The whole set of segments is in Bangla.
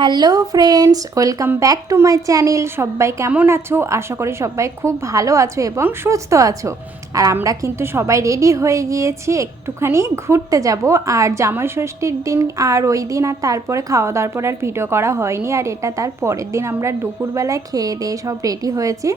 Hello friends, welcome back to my channel. সবাই কেমন আছো? আশা করি সবাই খুব ভালো আছো এবং সুস্থ আছো। আর আমরা কিন্তু সবাই রেডি হয়ে গিয়েছি, একটুখানি ঘুরতে যাব। আর জামাই ষষ্ঠীর দিন আর ওই দিন আর তারপরে খাওয়া দাওয়ার পর আর ভিডিও করা হয়নি। আর এটা তার পরের দিন আমরা দুপুরবেলায় খেয়ে দিয়ে সব রেডি হয়েছি।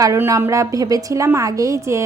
কারণ আমরা ভেবেছিলাম আগেই যে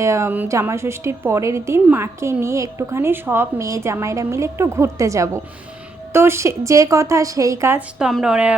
জামাই ষষ্ঠীর পরের দিন মাকে নিয়ে একটুখানি সব মেয়ে জামাইরা মিলে একটু ঘুরতে যাব। তো যে কথা সেই কাজ তো আমরা ওরা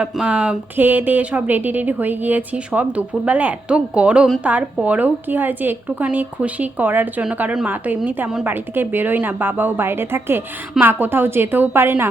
খেয়ে দিয়ে সব রেডি রেডি হয়ে গিয়েছি। সব দুপুরবেলা এত গরম, তারপরেও কি হয় যে একটুখানি খুশি করার জন্য, কারণ মা তো এমনি তেমন বাড়ি থেকে বেরোয় না, বাবাও বাইরে থাকে, মা কোথাও যেতেও পারে না।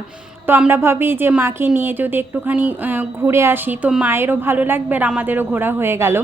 তো আমরা ভাবি যে মাকে নিয়ে যদি একটুখানি ঘুরে আসি, তো মায়েরও ভালো লাগবে আর আমাদেরও ঘোরা হয়ে গেল।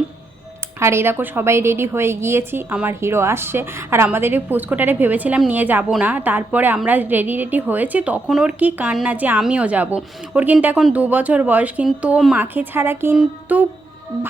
আর এই দেখো সবাই রেডি হয়ে গিয়েছি, আমার হিরো আসছে। আর আমাদের এই পুচকোটারে ভেবেছিলাম নিয়ে যাব না, তারপরে আমরা রেডি রেডি হয়েছি, তখন ওর কি কান্না যে আমিও যাব। ওর কিন্তু এখন দু বছর বয়স, কিন্তু ও মাকে ছাড়া কিন্তু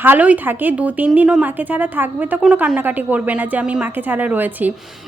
ভালোই থাকে, দু, তিন দিন ও মাকে ছাড়া থাকবে তো কোনো কান্নাকাটি করবে না যে আমি মাকে ছাড়া রয়েছি।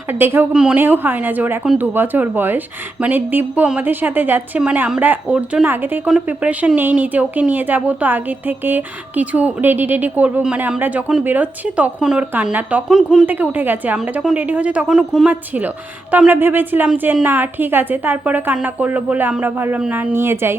আর দেখেও মনেও হয় না যে ওর এখন দু বছর বয়স। মানে দিব্য আমাদের সাথে যাচ্ছে মানে আমরা ওর জন্য আগে থেকে কোনো প্রিপারেশন নেইনি যে ওকে নিয়ে যাব তো আগে থেকে কিছু রেডি রেডি করব। মানে আমরা যখন বেরোচ্ছি তখন ওর কান্না, তখন ঘুম থেকে উঠে গেছে। আমরা যখন রেডি হয়েছি তখন ও ঘুমাচ্ছিল। তো আমরা ভেবেছিলাম যে না, ঠিক আছে, তারপরে কান্না করল বলে আমরা ভাবলাম না, নিয়ে যাই।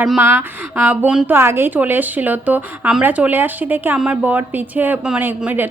আর মা বোন তো আগেই চলে এসেছিল। তো আমরা চলে আসছি দেখে আমার বর পিছে মানে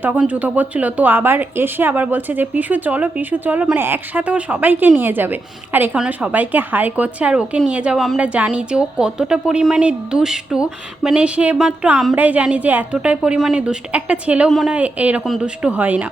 তখন জুতো পরছিল। তো আবার এসে আবার বলছে যে, পিসু, চলো পিসু, চলো। মানে একসাথে ও সবাইকে নিয়ে যাবে। আর এখানে সবাইকে হাই করছে, আর ওকে নিয়ে যাব আমরা জানি যে, ও কতটা পরিমাণে দুষ্টু। মানে সে মাত্র আমরাই জানি যে, এতটাই পরিমাণে দুষ্টু। একটা ছেলেও মনে হয় এরকম দুষ্টু হয় না।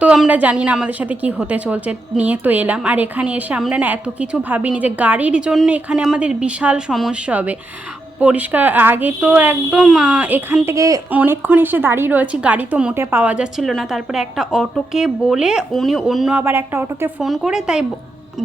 তো আমরা জানি না আমাদের সাথে কি হতে চলছে, নিয়ে তো এলাম। আর এখানে এসে আমরা না এত কিছু ভাবিনি যে গাড়ির জন্য এখানে আমাদের বিশাল সমস্যা হবে। পরিষ্কার, আগে তো একদম এখান থেকে অনেকক্ষণ এসে দাঁড়িয়ে রয়েছি, গাড়ি তো মোটে পাওয়া যাচ্ছিল না। তারপরে একটা অটোকে বলে উনি অন্য আবার একটা অটোকে ফোন করে তাই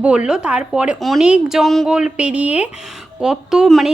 বলল। তারপরে অনেক জঙ্গল পেরিয়ে কত মানে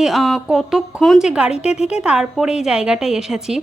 কতক্ষণ যে গাড়িতে থেকে তারপরে এই জায়গাটায় এসেছি।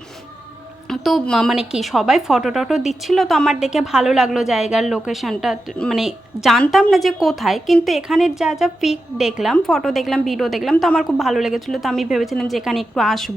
তো মানে কি, সবাই ফটো টটো দিচ্ছিল, তো আমার দেখে ভালো লাগল জায়গার লোকেশনটা মানে জানতাম না যে কোথায়, কিন্তু এখানের যা যা পিক দেখলাম ফটো দেখলাম ভিডিও দেখলাম, তো আমার খুব ভালো লেগেছিলো। তো আমি ভেবেছিলাম যে এখানে একটু আসব।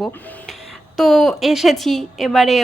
তো এসেছি। এবারে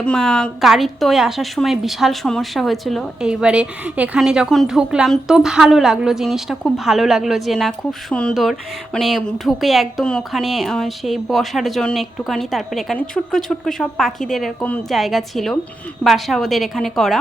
গাড়ির তো আসার সময় বিশাল সমস্যা হয়েছিল। এইবারে এখানে যখন ঢুকলাম তো ভালো লাগল, জিনিসটা খুব ভালো লাগল যে না, খুব সুন্দর। মানে ঢুকে একদম ওখানে সেই বসার জন্য একটুখানি, তারপরে এখানে ছুটকো ছুটকো সব পাখিদের এরকম জায়গা ছিল, বাসা ওদের এখানে করা।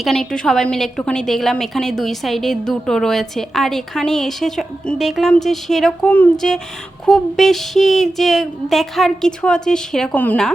এখানে একটু সবাই মিলে একটুখানি দেখলাম, এখানে দুই সাইডে দুটো রয়েছে। আর এখানে এসে দেখলাম যে সেরকম যে খুব বেশি যে দেখার কিছু আছে সেরকম না।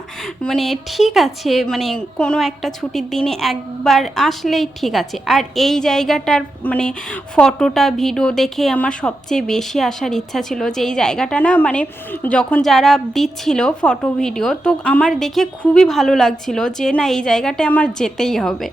মানে ঠিক আছে মানে কোনো একটা ছুটির দিনে একবার আসলেই ঠিক আছে। আর এই জায়গাটার মানে ফটোটা, ভিডিও দেখে আমার সবচেয়ে বেশি আসার ইচ্ছা ছিল যে এই জায়গাটা না মানে যখন যারা দিচ্ছিল ফটো, ভিডিও, তো আমার দেখে খুবই ভালো লাগছিল যে না, এই জায়গাটায় আমার যেতেই হবে।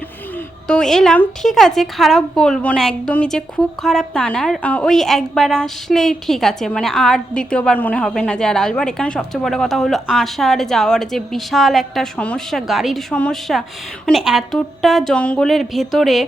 তো এলাম, ঠিক আছে, খারাপ বলব না, একদমই যে খুব খারাপ তা না ওই একবার আসলেই ঠিক আছে মানে আর দ্বিতীয়বার মনে হবে না যে আর আসব আর এখানে সবচেয়ে বড় কথা হলো আসার, যাওয়ার যে বিশাল একটা সমস্যা, গাড়ির সমস্যা মানে এতটা জঙ্গলের ভেতরে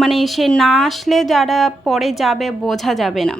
মানে সে না আসলে যারা পরে যাবে, বোঝা যাবে না।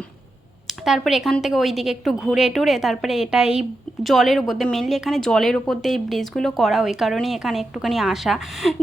তারপরে এখান থেকে ওই দিকে একটু ঘুরে টুরে তারপরে এটা এই জলের উপর দিয়ে মেনলি এখানে জলের উপর দিয়ে এই ব্রিজগুলো করা, ওই কারণেই এখানে একটুখানি আসা।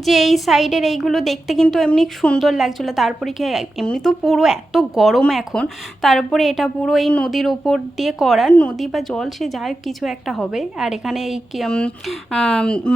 যে এই সাইডের এইগুলো দেখতে কিন্তু এমনি সুন্দর লাগছিল, তারপরে কি এমনি তো পুরো এত গরম এখন, তারপরে এটা পুরো এই নদীর ওপর দিয়ে করা, নদী বা জল সে যাই কিছু একটা হবে। আর এখানে এই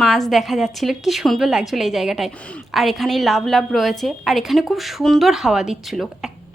মাছ দেখা যাচ্ছিল, কি সুন্দর লাগছিল এই জায়গাটায়। আর এখানে লাভ লাভ রয়েছে, আর এখানে খুব সুন্দর হাওয়া দিচ্ছিল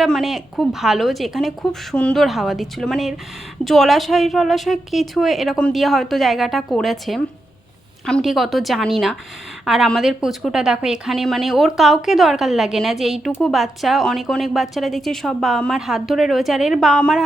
একটা মানে খুব ভালো যে এখানে খুব সুন্দর হাওয়া দিচ্ছিল। মানে জলাশয় টলাশয় কিছু এরকম দিয়ে হয়তো জায়গাটা করেছে। আমি ঠিক অত জানি না। আর আমাদের পুচকুটা দেখো এখানে মানে ওর কাউকে দরকার লাগে না যে এইটুকু বাচ্চা, অনেক অনেক বাচ্চারা দেখছি সব বাবা মার হাত ধরে রয়েছে। আর এর বাবা মার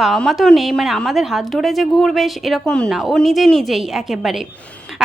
বাবা মা তো নেই মানে আমাদের হাত ধরে যে ঘুরবে এরকম না। ও নিজে নিজেই একেবারে।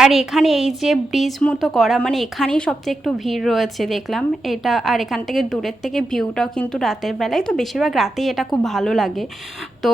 আর এখানে এই যে ব্রিজ মতো করা মানে এখানেই সবচেয়ে একটু ভিড় রয়েছে দেখলাম। এটা, আর এখান থেকে দূরের থেকে ভিউটাও কিন্তু রাতের বেলায়, তো বেশিরভাগ রাতেই এটা খুব ভালো লাগে। তো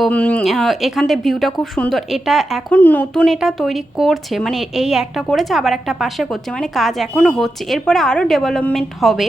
এখান থেকে ভিউটা খুব সুন্দর। এটা এখন নতুন এটা তৈরি করছে মানে এই একটা করেছে, আবার একটা পাশে করছে মানে কাজ এখনও হচ্ছে। এরপরে আরও ডেভেলপমেন্ট হবে।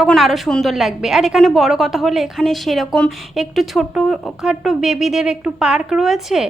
তখন আরও সুন্দর লাগবে। আর এখানে বড় কথা হলে, এখানে সেরকম একটু ছোটো খাটো বেবিদের একটু পার্ক রয়েছে।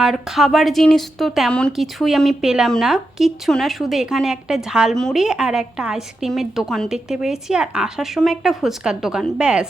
আর খাবার জিনিস তো তেমন কিছুই আমি পেলাম না। কিচ্ছু না, শুধু এখানে একটা ঝালমুড়ি আর একটা আইসক্রিমের দোকান দেখতে পেয়েছি। আর আসার সময় একটা ফুচকার দোকান, ব্যাস,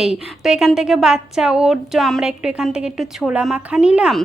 এই। তো এখান থেকে বাচ্চা, ওর আমরা একটু এখান থেকে একটু ছোলা মাখা নিলাম।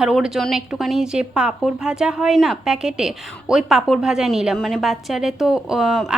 আর ওর জন্য একটুখানি যে পাঁপড় ভাজা হয় না প্যাকেটে, ওই পাঁপড় ভাজা নিলাম। মানে বাচ্চারে তো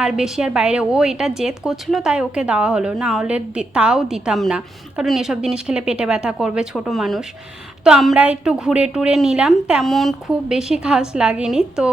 আর বেশি আর বাইরে, ও এটা জেদ করছিল, তাই ওকে দেওয়া হলো। না হলে তাও দিতাম না। কারণ এসব জিনিস খেলে পেটে ব্যথা করবে ছোট মানুষ। তো আমরা একটু ঘুরে টুরে নিলাম, তেমন খুব বেশি খাস লাগেনি। তো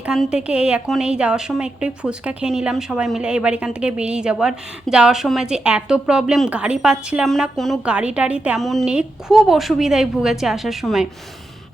এখান থেকে এই এখন এই যাওয়ার সময় একটুই ফুচকা খেয়ে নিলাম সবাই মিলে। এবার এখান থেকে বেরিয়ে যাব। আর যাওয়ার সময় যে এত প্রবলেম গাড়ি পাচ্ছিলাম না, কোনো গাড়ি টাড়ি তেমন নেই। খুব অসুবিধায় ভুগেছে আসার সময়।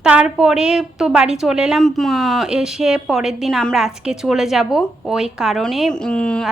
তারপরে তো বাড়ি চলে এলাম এসে পরের দিন আমরা আজকে চলে যাব। ওই কারণে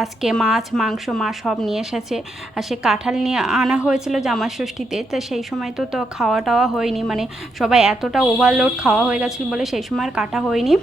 আজকে মাছ, মাংস, মা সব নিয়ে এসেছে। আর সে কাঁঠাল নিয়ে আনা হয়েছিল জামা ষষ্ঠীতে তো সেই সময় তো তো খাওয়া টাওয়া হয়নি। মানে সবাই এতটা ওভারলোড খাওয়া হয়ে গেছিল বলে সেই সময় আর কাটা হয়নি।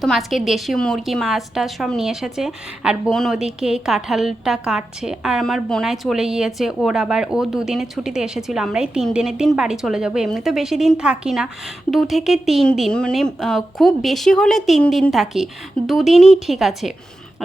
তো আজকে দেশি মুরগি, মাছটা সব নিয়ে এসেছে। আর বোন ওদিকে এই কাঁঠালটা কাটছে। আর আমার বোনায় চলে গিয়েছে, ওর আবার ও দুদিনের ছুটিতে এসেছিল। আমরাই তিন দিনের দিন বাড়ি চলে যাব। এমনি তো বেশি দিন থাকি না। দু থেকে তিন দিন মানে খুব বেশি হলে তিন দিন থাকি। দুদিনই ঠিক আছে।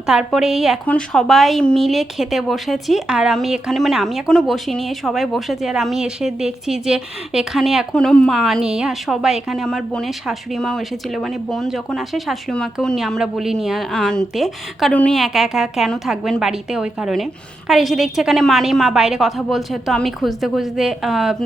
তারপরে এই এখন সবাই মিলে খেতে বসেছি, আর আমি এখানে মানে আমি এখনও বসিনি, সবাই বসেছি, আর আমি এসে দেখছি যে এখানে এখনও মা নেই, আর সবাই এখানে আমার বোনের শাশুড়ি মাও এসেছিল মানে বোন যখন আসে শাশুড়ি মাকেও নিয়ে আমরা বলি নিয়ে আনতে, কারণ উনি একা একা কেন থাকবেন বাড়িতে ওই কারণে। আর এসে দেখছি এখানে মা নেই, মা বাইরে কথা বলছে, তো আমি খুঁজতে খুঁজতে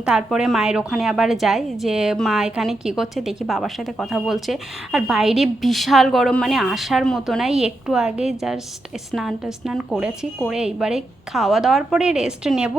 তারপরে মায়ের ওখানে আবার যাই, যে মা এখানে কী করছে, দেখি বাবার সাথে কথা বলছে, আর বাইরে বিশাল গরম মানে আসার মতো নাই, একটু আগে জাস্ট স্নান স্নান করেছি, করে এইবারে খাওয়া দাওয়ার পরে রেস্ট নেব।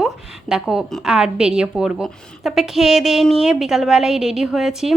দেখো, আর বেরিয়ে পড়ব। তারপরে খেয়ে দিয়ে নিয়ে বিকালবেলায় রেডি হয়েছি।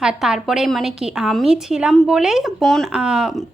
আর তারপরে মানে কি, আমি ছিলাম বলেই বোন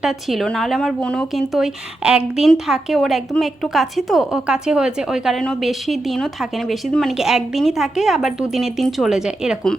টা ছিল। নাহলে আমার বোনও কিন্তু ওই একদিন থাকে, ওর একদম একটু কাছে তো, ও কাছে হয়েছে। ওই কারণে ও বেশি দিনও থাকে না। বেশি দিন মানে কি, একদিনই থাকে, আবার দুদিনের দিন চলে যায়, এরকম।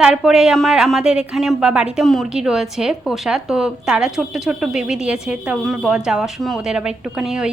তারপরে আমার, আমাদের এখানে বাড়িতে মুরগি রয়েছে পোষা, তো তারা ছোট্ট ছোট্ট বেবি দিয়েছে, তো আমার বর যাওয়ার সময় ওদের আবার একটুখানি ওই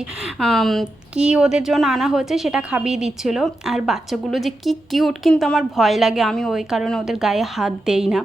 কি ওদের জন্য আনা হয়েছে সেটা খাবিয়ে দিচ্ছিল। আর বাচ্চাগুলো যে কি কিউট কিন্তু আমার ভয় লাগে, আমি ওই কারণে ওদের গায়ে হাত দেই না।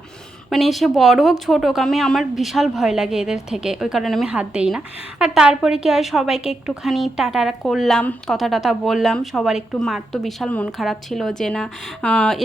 মানে সে বড় হোক, ছোট হোক, আমি আমার বিশাল ভয় লাগে এদের থেকে, ওই কারণে আমি হাত দেই না। আর তারপরে কি হয়, সবাইকে একটুখানি টাটা করলাম কথা টথা বললাম, সবার একটু মার তো বিশাল মন খারাপ ছিল যে না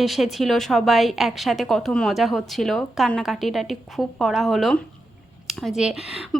এসেছিল সবাই একসাথে কত মজা হচ্ছিল কান্নাকাটি টাটি খুব করা হলো, যে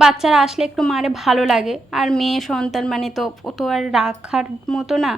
বাচ্চারা আসলে একটু মারে ভালো লাগে, আর মেয়ে সন্তান মানে তো, ও তো আর রাখার মতো না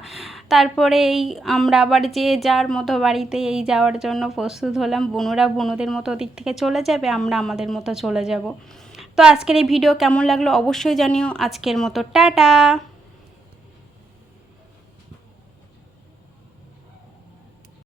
তারপরে এই আমরা আবার যে যার মতো বাড়িতে এই যাওয়ার জন্য প্রস্তুত হলাম, বোনরা বোনদের মতো দিক থেকে চলে যাবে, আমরা আমাদের মতো চলে যাব। তো আজকের এই ভিডিও কেমন লাগল অবশ্যই জানিও। আজকের মতো টাটা।